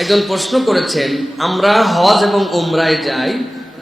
একজন প্রশ্ন করেছেন, আমরা হজ এবং উমরায় যাই,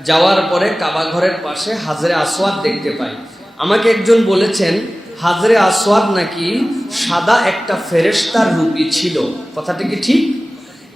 যাওয়ার পরে কাবা ঘরের পাশে হাজরে আসওয়াদ দেখতে পাই। আমাকে একজন বলেছেন, হাজরে আসওয়াদ নাকি সাদা একটা ফেরেশতার রূপী ছিল। কথাটা কি ঠিক?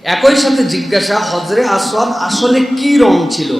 একই সাথে জিজ্ঞাসা, হজরে আসওয়াদ আসলে কি রং ছিল?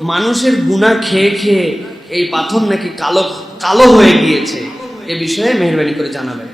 মানুষের গুণা খেয়ে খেয়ে এই পাথর নাকি কালো কালো হয়ে গিয়েছে? এ বিষয়ে মেহরবানি করে জানাবেন।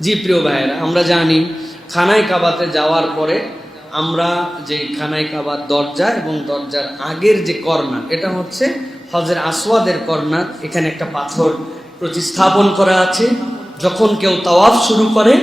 জি, প্রিয় ভাইয়েরা, আমরা জানি, খানায় কাবাতে যাওয়ার পরে আমরা যে খানায় কাবার দরজা এবং দরজার আগের যে কর্নার এটা হচ্ছে হজের আসওয়াদের কর্নার এখানে একটা পাথর প্রতিস্থাপন করা আছে। যখন কেউ তাওয়াফ শুরু করে,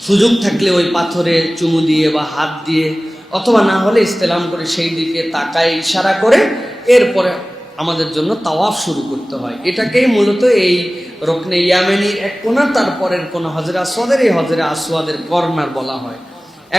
সুযোগ থাকলে ওই পাথরে চুমু দিয়ে বা হাত দিয়ে, অথবা না হলে ইস্তেলাম করে সেই দিকে তাকায় ইশারা করে, এরপরে আমাদের জন্য তাওয়াফ শুরু করতে হয়। এটাকেই মূলত এই রকনে ইয়ামেনির এক কোনা তারপরের কোন হজরে আসওয়াদের, এই হজরে আসওয়াদের কর্নার বলা হয়।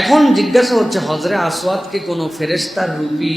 এখন জিজ্ঞাসা হচ্ছে হজরে আসওয়াদকে কোনো ফেরেস্তার রূপী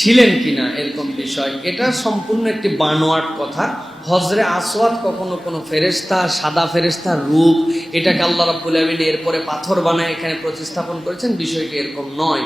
ছিলেন কিনা এরকম বিষয়? এটা সম্পূর্ণ একটি বানোয়াট কথা। হজরে আসওয়াদ কখনো কোনো ফেরেস্তা সাদা ফেরেস্তার রূপ, এটাকে আল্লাহ রাব্বুল এরপরে পাথর বানায় এখানে প্রতিস্থাপন করেছেন, বিষয়টি এরকম নয়।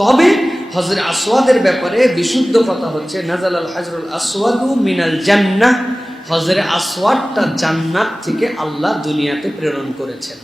তবে হজরে আসওয়াদের ব্যাপারে বিশুদ্ধ কথা হচ্ছে নাজাল আল হাজরুল আসওয়াদু মিনাল জান্নাহ। হজরে আসওয়াদটা জান্নাত থেকে আল্লাহ দুনিয়াতে প্রেরণ করেছেন।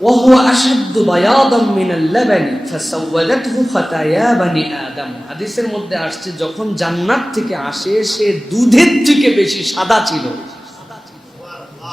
وهو أشد بياضا من اللبن فسودته خطايا بني آدم হাদিসের মধ্যে আসছে যখন জান্নাত থেকে আসে সে দুধের থেকে বেশি সাদা ছিল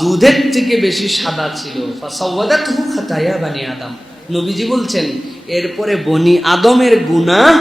দুধের থেকে বেশি সাদা ছিল ফাসাওয়াদাতহু খাতায়া বানি আদম নবীজি বলছেন এরপরে বনি আদমের গুনাহ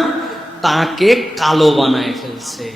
তাকে কালো বানায় ফেলছে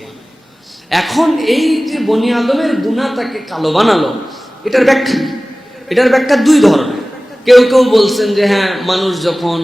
এখন এই যে বনি আদমের গুনাহ তাকে কালো বানালো এটার ব্যাখ্যা কি? এটার ব্যাখ্যা দুই ধরনের কেউ কেউ বলছেন যে হ্যাঁ মানুষ যখন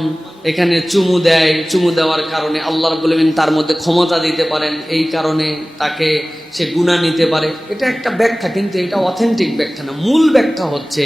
এখানে চুমু দেয়, চুমু দেওয়ার কারণে আল্লাহ বলবেন তার মধ্যে ক্ষমতা দিতে পারেন, এই কারণে তাকে সে গুণা নিতে পারে। এটা একটা ব্যাখ্যা, কিন্তু এটা অথেন্টিক ব্যাখ্যা না। মূল ব্যাখ্যা হচ্ছে,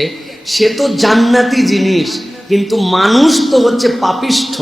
সে তো জান্নাতি জিনিস, কিন্তু মানুষ তো হচ্ছে পাপিষ্ঠ।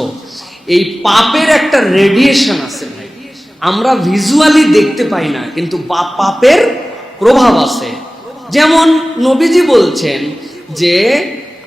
এই পাপের একটা রেডিয়েশন আছে ভাই। আমরা ভিজুয়ালি দেখতে পাই না, কিন্তু পাপের প্রভাব আছে। যেমন নবীজি বলছেন যে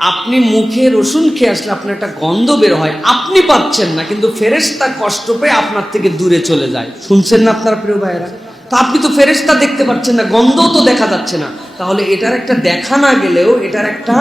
আপনি মুখে রসুন খেয়ে আসলে আপনার একটা গন্ধ বের হয়। আপনি পাচ্ছেন না, কিন্তু ফেরেশতা কষ্ট পেয়ে আপনার থেকে দূরে চলে যায়। শুনছেন না আপনার প্রিয় ভাইয়েরা? তো আপনি তো ফেরেশতা দেখতে পাচ্ছেন না, গন্ধও তো দেখা যাচ্ছে না। তাহলে এটার একটা দেখা না গেলেও এটার একটা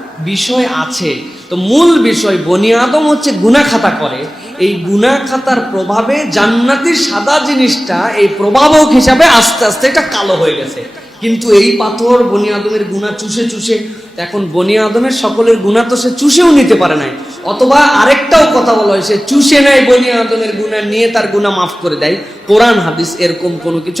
বিষয় আছে। তো মূল বিষয়, বনি আদম হচ্ছে গুনা খাতা করে। এই গুনা খাতার প্রভাবে জান্নাতির সাদা জিনিসটা এই প্রভাবক হিসাবে আস্তে আস্তে এটা কালো হয়ে গেছে। কিন্তু এই পাথর বনি আদমের গুণা চুষে চুষে, এখন বনি আদমের সকলের গুণা তো সে চুষেও নিতে পারে নাই। অথবা আরেকটাও কথা বলা হয়, সে চুষে নেয় বনি আদমের গুণা, নিয়ে তার গুণা মাফ করে দেয়। কোরআন, হাদিস এরকম কোনো কিছু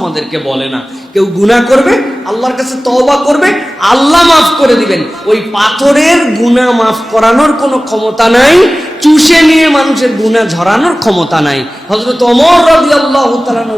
আমাদেরকে বলে না। কেউ গুণা করবে, আল্লাহর কাছে তওবা করবে, আল্লাহ মাফ করে দিবেন। ওই পাথরের গুণা মাফ করানোর কোনো ক্ষমতা নাই চুষে নিয়ে মানুষের গুণা ঝরানোর ক্ষমতা নাই। হজরত অমর রবি আল্লাহ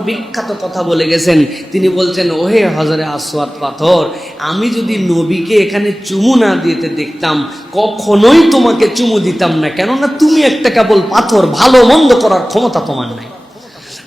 বিখ্যাত কথা বলে গেছেন। তিনি বলছেন, ওহে হজরে আসওয়াত পাথর, আমি যদি নবীকে এখানে চুমু না দিতে দেখতাম, কখনোই তোমাকে চুমু দিতাম না। কেননা তুমি একটা কেবল পাথর, ভালো মন্দ করার ক্ষমতা তোমার নাই।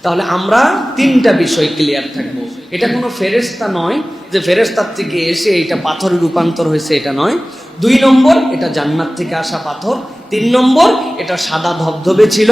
তাহলে আমরা তিনটা বিষয় ক্লিয়ার থাকব। এটা কোনো ফেরেস্তা নয় যে ফেরেস্তার থেকে এসে এটা পাথরে রূপান্তর হয়েছে, এটা নয়। দুই নম্বর, এটা জান্নাত থেকে আসা পাথর। তিন নম্বর, এটা সাদা ধবধবে ছিল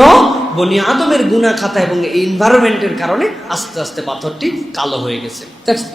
বনি আদমের গুনা খাতা এবং এনভায়রনমেন্টের কারণে আস্তে আস্তে পাথরটি কালো হয়ে গেছে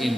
it.